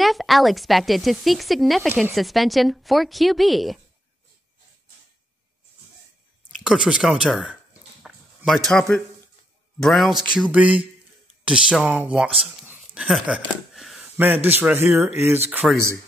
NFL expected to seek significant suspension for QB. Coach Cris commentary. My topic Browns QB Deshaun Watson. Man, this right here is crazy.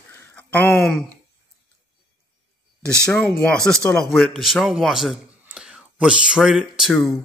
Um, Deshaun Watson, let's start off with Deshaun Watson was traded to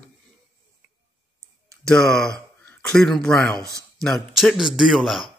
the Cleveland Browns. Now, check this deal out.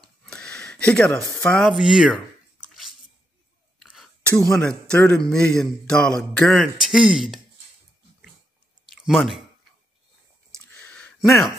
He got a five year, $230 million guaranteed money. Now,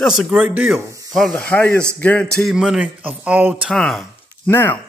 that's a great deal. Probably the highest guaranteed money of all time. Now,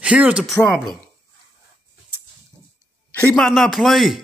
here's the problem. He might not play.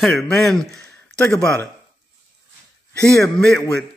Hey, man, think about it. He had met with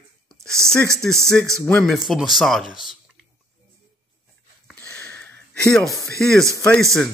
66 women for massages. He, he is facing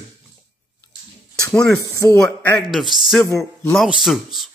24 active civil lawsuits.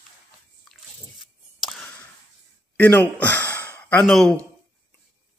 You know, I know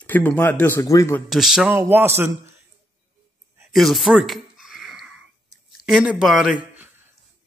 people might disagree, but Deshaun Watson is a freak. Anybody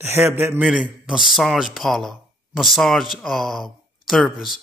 that have that many massage parlor, massage uh, therapists,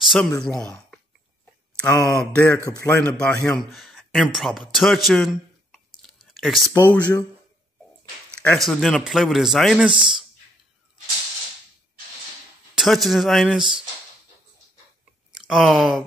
something is wrong. Uh, they're complaining about him improper touching, exposure, accidental play with his anus, touching his anus. Uh,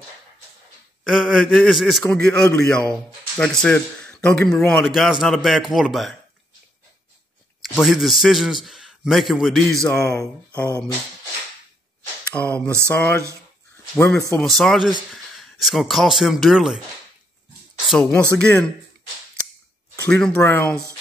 it's, it's going to get ugly, y'all. Like I said, don't get me wrong, the guy's not a bad quarterback. But his decisions making with these uh, um, uh, massage women for massages, it's going to cost him dearly. So once again, Cleveland Browns,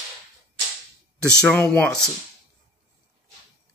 Deshaun Watson,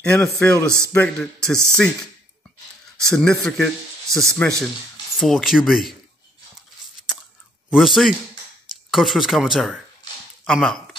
NFL expected to seek significant suspension for QB. We'll see. Coach Cris commentary. I'm out.